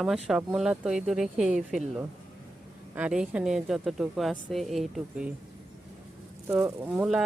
আমার সব মূলা তো ইঁদুরে খেয়ে ফেলল। আর এইখানে যতটুকু আছে এইটুকুই। তো মূলা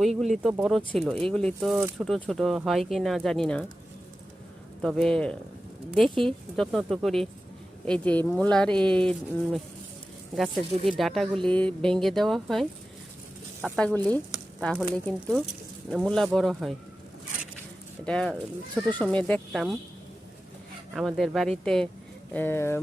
ওইগুলি তো বড় ছিল এইগুলি তো ছোট ছোট হয় কি না জানি না। তবে দেখি, যত্ন তো করি। এই যে মূলার এই গাছের যদি ডাটাগুলি ভেঙে দেওয়া হয়, পাতাগুলি, তাহলে কিন্তু মূলা বড় হয়। এটা ছোট সময় দেখতাম। আমাদের বাড়িতে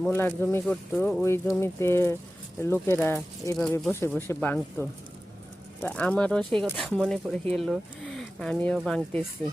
মূলার জমি করতো, ওই জমিতে লোকেরা এভাবে বসে বসে বাঙতো তো আমারও সেই কথা মনে পড়ে গেল, আমিও বাঙতেছি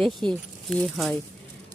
দেখি কি হয়।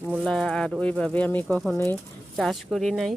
মূলা আর ওইভাবে আমি কখনোই চাষ করি নাই।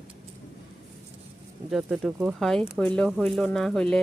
যতটুকু হয়, হইলেও হইল না হইলে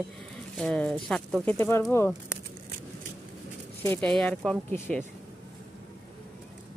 শাক তো খেতে পারব। সেটাই আর কম কিসের।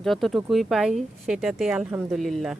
যতটুকুই পাই সেটাতে আলহামদুলিল্লাহ।